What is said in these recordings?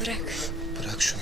Bırak. Bırak şunu.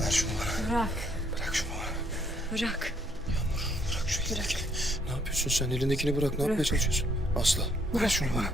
Ver şunu bana. Bırak. Bırak şunu bana. Bırak. Yağmur bırak şu elindekini. Ne yapıyorsun sen? Elindekini bırak. Ne yapmaya çalışıyorsun? Asla. Ver şunu bana.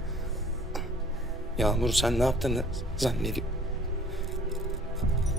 Yağmur sen ne yaptın zannedip...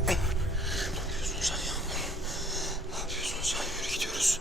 Ne yapıyorsun sen Yağmur? Ne yapıyorsun sen? Yürü gidiyoruz.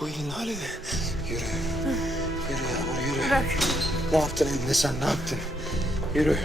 Bu elin hali ne? Yürü. Yürü Yağmur yürü. Bırak. Ne yaptın elinde sen? Ne yaptın? Yürü.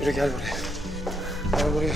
Yürü gel buraya. Gel buraya.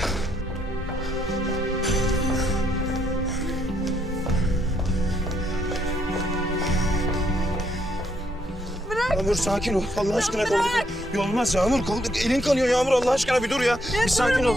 Yağmur sakin ol. Allah aşkına kol. Olmaz Yağmur. Kol, elin kanıyor Yağmur. Allah aşkına bir dur ya. Bir sakin ol.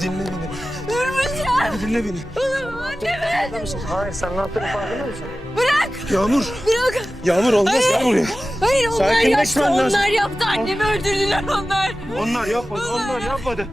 Dinle beni. Durmayacağım. Dinle beni. Oğlum annemi. Hayır sen ne yaptığını farkında mısın? Bırak. Yağmur. Bırak. Yağmur olmaz gel buraya. Hayır onlar yaptı. lazım. Onlar yaptı. Annemi öldürdüler onlar. Onlar yapmadı. Onlar yapmadı.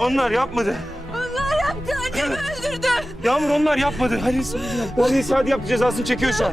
Onlar yapmadı. Onlar yaptı. Annemi öldürdü. Yağmur onlar yapmadı. Halis. Halis hadi yap cezasını çekiyor şu an.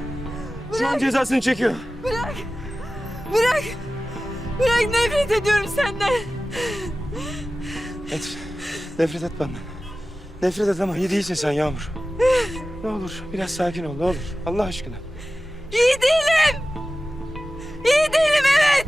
Şu an cezasını çekiyor. Bırak. Bırak. Bırak nefret ediyorum senden. Et. Nefret et benden. Nefret et ama iyi değilsin sen Yağmur. Ne olur biraz sakin ol ne olur. Allah aşkına. İyi değilim. İyi değilim evet.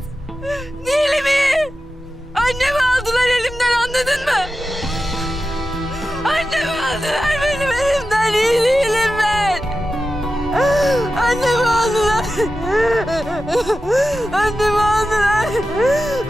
Değilim iyi. Annemi aldılar elimden anladın mı? Annemi aldılar Annemi aldılar.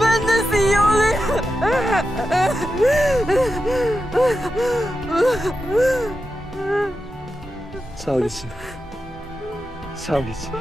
Ben nasıl iyi olayım? Sağ ol gitsin. Sağ ol gitsin.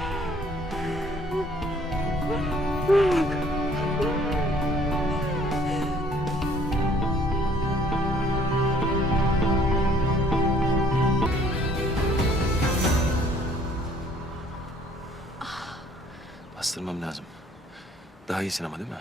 Daha iyisin ama değil mi?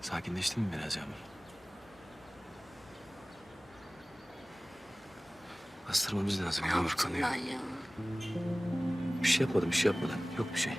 Sakinleştin mi biraz Yağmur? Bastırmamız lazım Yağmur kanıyor. Ben ya. Bir şey yapmadım, bir şey yapmadım. Yok bir şey.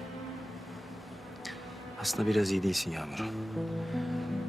Aslında biraz iyi değilsin Yağmur.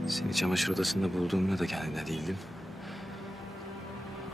Seni çamaşır odasında bulduğumda da kendinde değildin.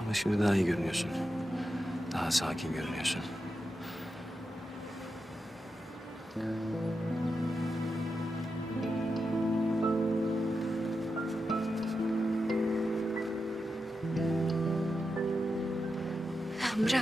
Ama şimdi daha iyi görünüyorsun. Daha sakin görünüyorsun.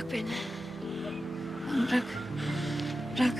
Bırak beni. Bırak. Bırak.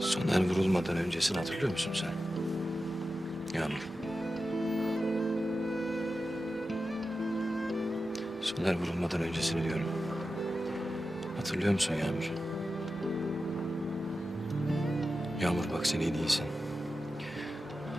Soner vurulmadan öncesini hatırlıyor musun sen? Yağmur. Soner vurulmadan öncesini diyorum. Hatırlıyor musun Yağmur? Yağmur bak sen iyi değilsin.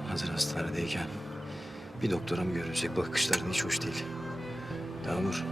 Hazır hastanedeyken bir doktora mı görünsek bakışların hiç hoş değil. Yağmur.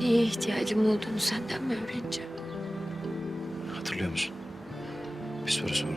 Neye ihtiyacım olduğunu senden mi öğreneceğim? Hatırlıyor musun? Bir soru sordum.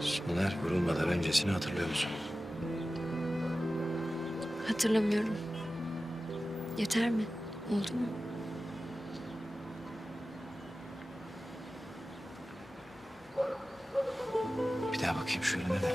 Soner vurulmadan öncesini hatırlıyor musun? Hatırlamıyorum. Yeter mi? Oldu mu? Bir daha bakayım şu eline de.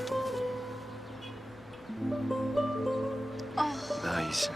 Daha iyisin.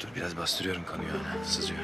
Dur biraz bastırıyorum kanıyor hala. Sızıyor.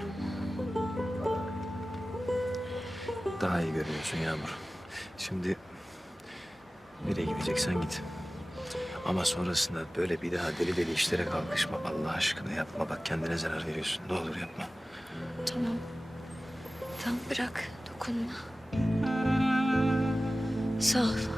Daha iyi görünüyorsun Yağmur. Şimdi nereye gideceksen git. Ama sonrasında böyle bir daha deli deli işlere kalkışma. Allah aşkına yapma. Bak kendine zarar veriyorsun. Ne olur yapma. Tamam. Tamam bırak. Dokunma. Sağ ol.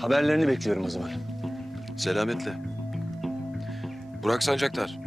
Haberlerini bekliyorum o zaman. Selametle. Burak Sancaktar.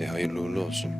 E hayırlı uğurlu olsun.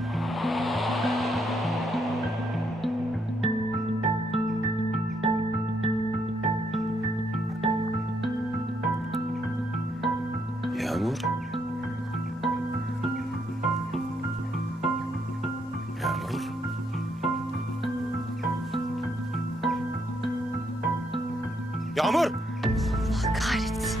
Yağmur! Allah kahretsin.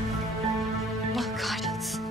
Allah kahretsin.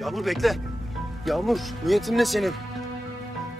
Yağmur bekle. Yağmur niyetin ne senin?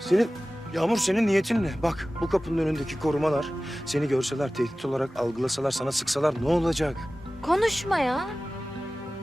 Senin Yağmur senin niyetin ne? Bak bu kapının önündeki korumalar seni görseler tehdit olarak algılasalar sana sıksalar ne olacak? Konuşma ya.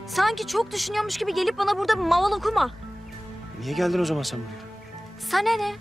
Sanki çok düşünüyormuş gibi gelip bana burada maval okuma. Niye geldin o zaman sen buraya? Sana ne?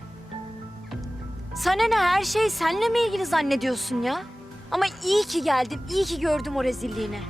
Sana ne her şey seninle mi ilgili zannediyorsun ya? Ama iyi ki geldim, iyi ki gördüm o rezilliğini.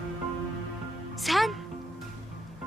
Sen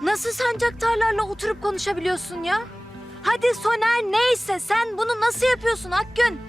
nasıl sancaktarlarla oturup konuşabiliyorsun ya? Hadi Soner neyse sen bunu nasıl yapıyorsun Akgün?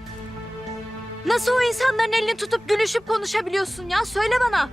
Nasıl o insanların elini tutup gülüşüp konuşabiliyorsun ya? Söyle bana.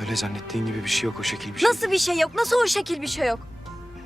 Öyle zannettiğin gibi bir şey yok o şekil bir şey. Nasıl bir şey yok? Nasıl o şekil bir şey yok?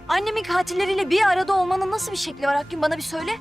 Annemin katilleriyle bir arada olmanın nasıl bir şekli var Akgün? Bana bir söyle.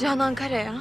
Canan Kara ya.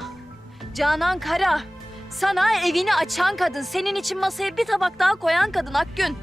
Canan Kara. Sana evini açan kadın. Senin için masaya bir tabak daha koyan kadın Akgün.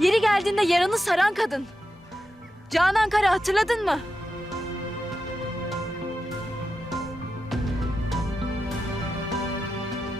Yeri geldiğinde yaranı saran kadın. Canan Kara hatırladın mı?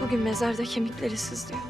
Bugün mezarda kemikleri sızlıyor.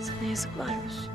Sana yazıklar olsun.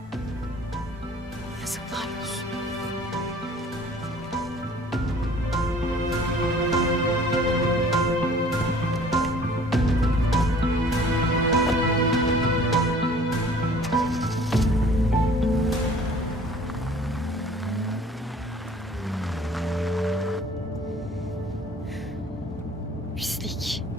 Yazıklar olsun.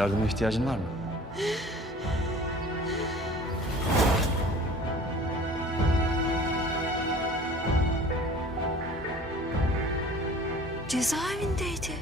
Yardıma ihtiyacın var mı? Cezaevindeydi.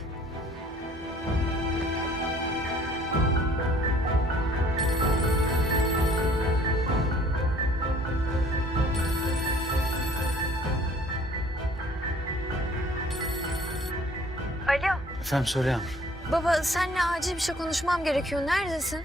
Alo. Efendim söyle Yağmur. Baba seninle acil bir şey konuşmam gerekiyor. Neredesin?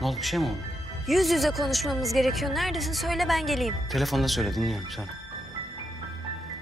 Ne oldu bir şey mi oldu? Yüz yüze konuşmamız gerekiyor. Neredesin? Söyle ben geleyim. Telefonda söyle dinliyorum söyle.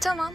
Tamam.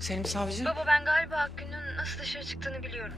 Selim Savcı. Baba ben galiba Akgün'ün nasıl dışarı çıktığını biliyorum.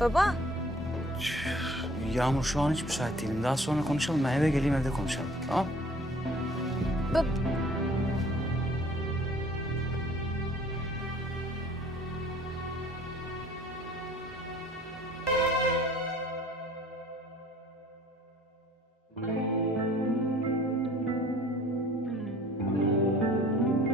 Baba. Yağmur şu an hiç müsait değilim. Daha sonra konuşalım. Ben eve geleyim evde konuşalım. Tamam Bab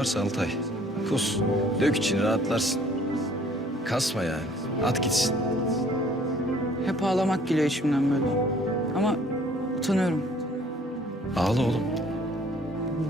varsa Altay. Kus. Dök içini rahatlarsın. Kasma yani. At gitsin. Hep ağlamak geliyor içimden böyle. Ama utanıyorum. Ağla oğlum.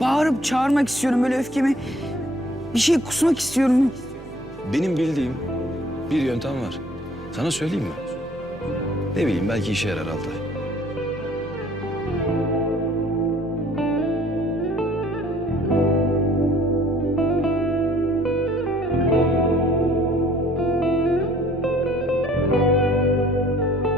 Bağırıp çağırmak istiyorum böyle öfkemi. Bir şey kusmak istiyorum. Benim bildiğim bir yöntem var. Sana söyleyeyim mi? Ne bileyim belki işe yarar Altay.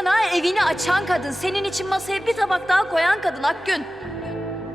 Sana evini açan kadın, senin için masaya bir tabak daha koyan kadın Akgün.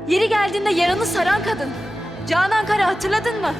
Yeri geldiğinde yaranı saran kadın. Canan Kara hatırladın mı?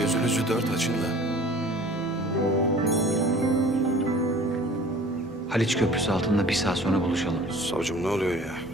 Gözünüzü dört açın da. Haliç Köprüsü altında bir saat sonra buluşalım. Savcım ne oluyor ya?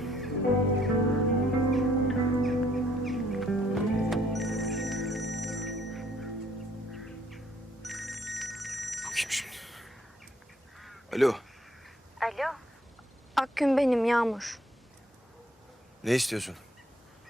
Ne istiyorsun?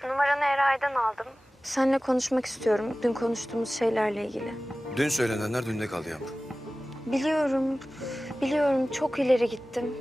Numaranı Eray'dan aldım. Seninle konuşmak istiyorum. Dün konuştuğumuz şeylerle ilgili. Dün söylenenler dünde kaldı Yağmur. Biliyorum, biliyorum. Çok ileri gittim.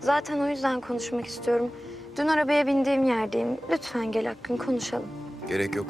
Zaten o yüzden konuşmak istiyorum. Dün arabaya bindiğim yerdeyim. Lütfen gel Akgün konuşalım. Gerek yok.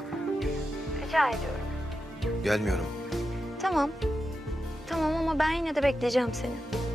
Rica ediyorum. Gelmiyorum. Tamam. Tamam ama ben yine de bekleyeceğim seni.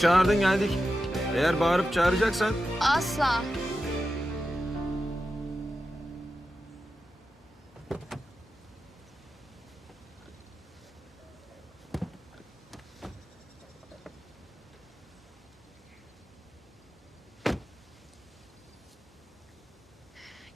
Çağırdın geldik. Eğer bağırıp çağıracaksan Asla.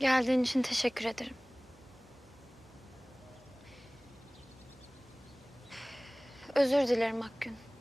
Geldiğin için teşekkür ederim. Özür dilerim Akgün.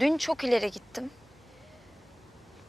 Dün çok ileri gittim.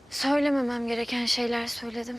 Söylememem gereken şeyler söyledim.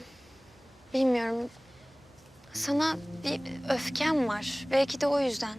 Bilmiyorum. Sana bir öfkem var. Belki de o yüzden.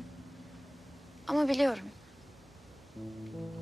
Ama biliyorum.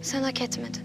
Sen hak etmedin.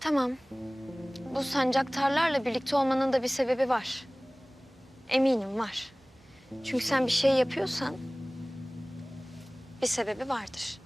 Tamam. Bu sancaktarlarla birlikte olmanın da bir sebebi var. Eminim var. Çünkü sen bir şey yapıyorsan bir sebebi vardır.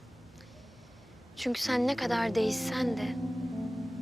Çünkü sen ne kadar değişsen de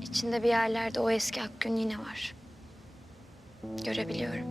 içinde bir yerlerde o eski Akgün yine var. Görebiliyorum.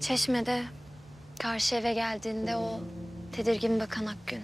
Çeşme'de karşı eve geldiğinde o tedirgin bakan Akgün.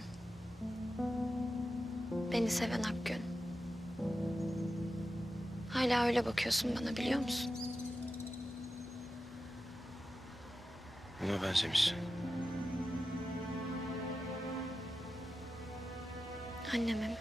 Beni seven Akgün. Hala öyle bakıyorsun bana biliyor musun? buna benzemişsin. Anneme mi?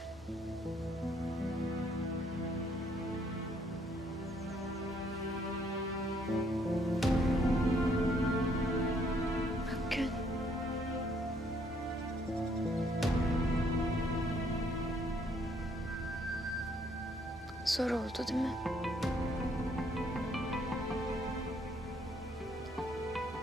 Zor oldu değil mi?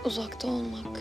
Uzakta olmak.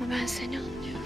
Ama ben seni. Anlıyorum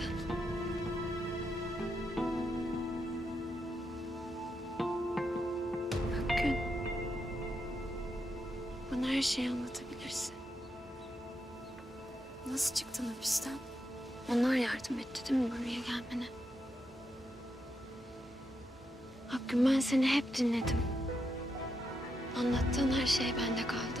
Anlattığın her şey bende kaldı.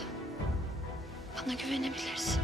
Bana güvenebilirsin.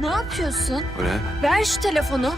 Ne yapıyorsun? Bu ne? Ver şu telefonu.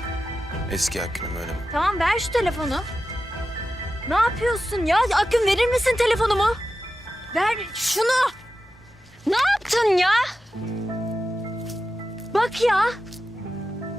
Eski mi? Tamam ver şu telefonu. Ne yapıyorsun ya? Akın verir misin telefonumu? Ver şunu. Ne yaptın ya? Bak ya.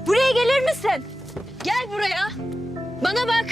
Buraya gelir misin? Gel buraya. Bana bak.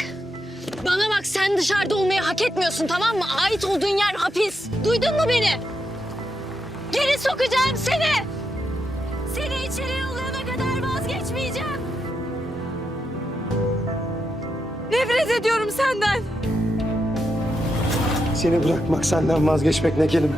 Bana bak sen dışarıda olmayı hak etmiyorsun tamam mı? Ait olduğun yer hapis. Duydun mu beni? Geri sokacağım seni. Seni içeri yollayana kadar vazgeçmeyeceğim. Nefret ediyorum senden. Seni bırakmak, senden vazgeçmek ne kelime.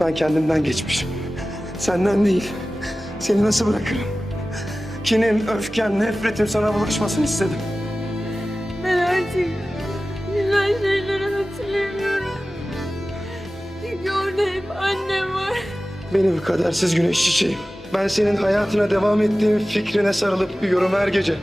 Ben kendimden geçmişim. Senden değil. Seni nasıl bırakırım? Kinin, öfken, nefretim sana bulaşmasını istedim. Ben artık güzel şeyleri hatırlamıyorum. Çünkü orada hep annem var. Benim kadersiz güneş çiçeğim. Ben senin hayatına devam ettiğin fikrine sarılıp uyuyorum her gece.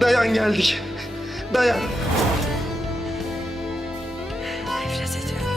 Dayan geldik. Dayan. Nefret ediyorum.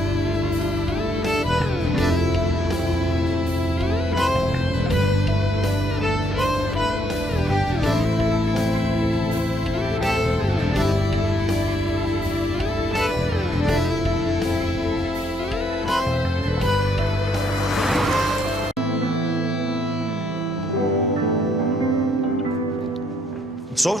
Sor.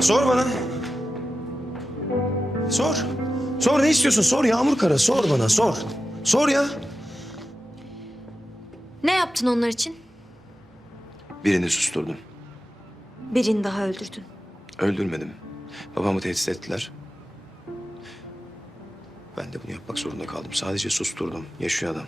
Sor bana. Sor. Sor ne istiyorsun? Sor Yağmur Kara. Sor bana sor. Sor ya. Ne yaptın onlar için? Birini susturdum. Birini daha öldürdün. Öldürmedim. Babamı tehdit ettiler. Ben de bunu yapmak zorunda kaldım. Sadece susturdum. Yaşıyor adam.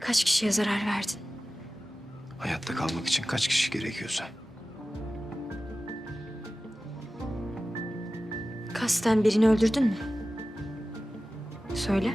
Kaç kişiye zarar verdin? Hayatta kalmak için kaç kişi gerekiyorsa. Kasten birini öldürdün mü? Söyle.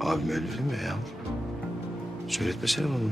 Abimi öldürdüm ya Yağmur. Söyletmesene bana bunu.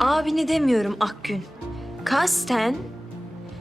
Abini demiyorum Akgün. Kasten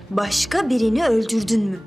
başka birini öldürdün mü?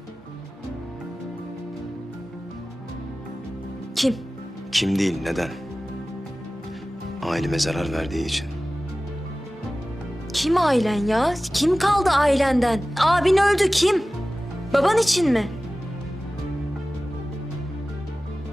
Kim? Kim değil, neden? Aileme zarar verdiği için. Kim ailen ya? Kim kaldı ailenden? Abin öldü kim? Baban için mi?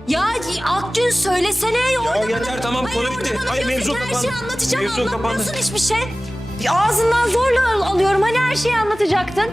Ya Akgün söylesene ya. Ya yeter tamam konu bitti. Hayır mevzu Her kapandı. şeyi anlatacağım Mevzu kapandı. anlatmıyorsun hiçbir şey. Ya Ağzından zorla al- alıyorum. Hani her şeyi anlatacaktın?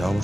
Yağmur.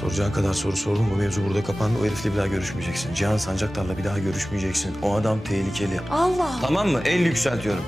Soracağın kadar soru sordum. Bu mevzu burada kapandı. O herifle bir daha görüşmeyeceksin. Cihan Sancaktar'la bir daha görüşmeyeceksin. O adam tehlikeli. Allah. Tamam mı? El yükseltiyorum.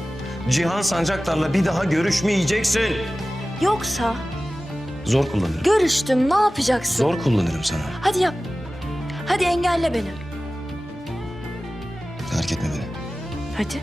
Cihan Sancaktar'la bir daha görüşmeyeceksin. Yoksa Zor kullanırım. görüştüm ne yapacaksın? Zor kullanırım sana. Hadi yap. Hadi engelle beni. Terk etme beni. Hadi.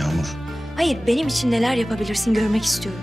Yağmur. Hayır benim için neler yapabilirsin görmek istiyorum.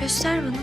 Göster bana.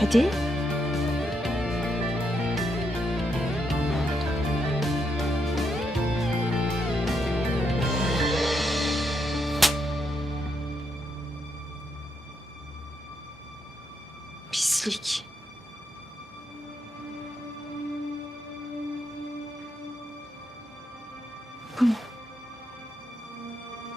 Hadi.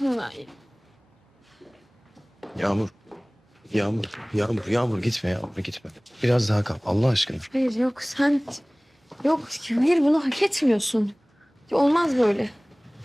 Ya? Yağmur. Yağmur. Yağmur. Yağmur gitme Yağmur gitme. Biraz daha kal Allah aşkına. Hayır yok sen... Yok hayır bunu hak etmiyorsun. Olmaz böyle.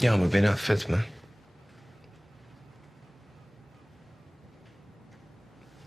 Yağmur beni affetme.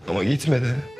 Ama gitme de.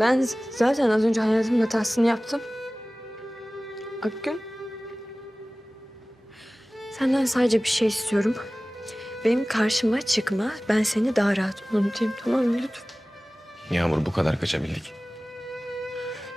Ben zaten az önce hayatımın hatasını yaptım. Akgün. Senden sadece bir şey istiyorum. Benim karşıma çıkma. Ben seni daha rahat unutayım tamam mı lütfen? Yağmur bu kadar kaçabildik.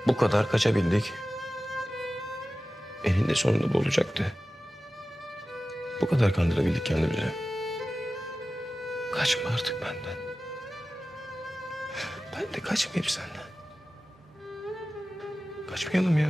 Bu kadar kaçabildik. Eninde sonunda bu olacaktı. Bu kadar kandırabildik kendimizi. Kaçma artık benden. Ben de kaçmayayım senden. Kaçmayalım ya.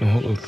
Ne olur.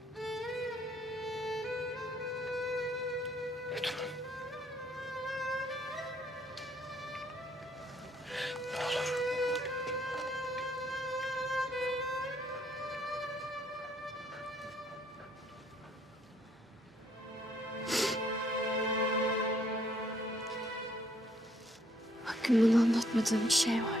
Sakın bana anlatmadığın bir şey var.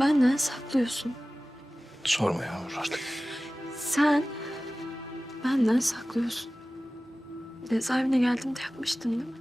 Benden saklıyorsun. Sorma Yağmur artık. Sen benden saklıyorsun. Cezaevine geldiğimde yapmıştın değil mi?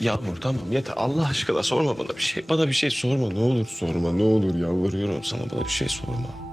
Yağmur tamam yeter Allah aşkına sorma bana bir şey. Bana bir şey sorma ne olur sorma ne olur yalvarıyorum sana bana bir şey sorma.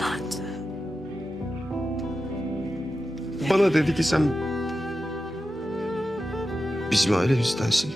Anlat. Bana dedi ki sen bizim ailemizdensin.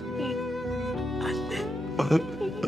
Anne. Bana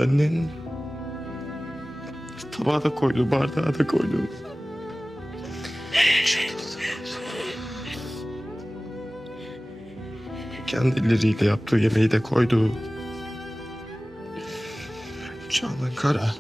annen tabağa da koydu, bardağa da koydu. Kendi elleriyle yaptığı yemeği de koydu. Canan Kara,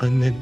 annen.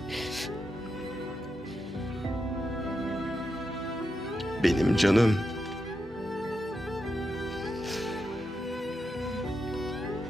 Benim canım.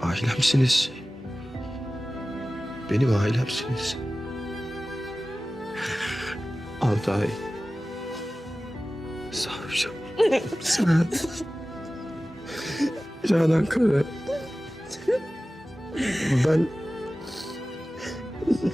Ailemsiniz. Benim ailemsiniz. Altay. Savcım. Sen. Canan Kara. Ben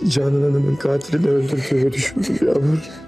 Canan Hanım'ın katilini öldürdüğümü düşündüm Yağmur.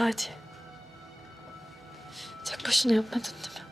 Sadi. Tek başına yapmadın değil mi?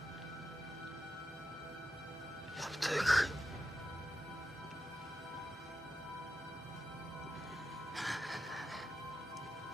Yaptık.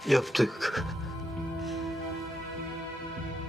Yaptık.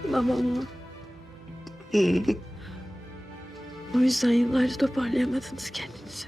Babamla. o yüzden yıllarca toparlayamadınız kendinizi.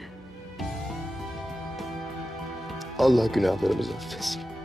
Allah günahlarımızı affetsin.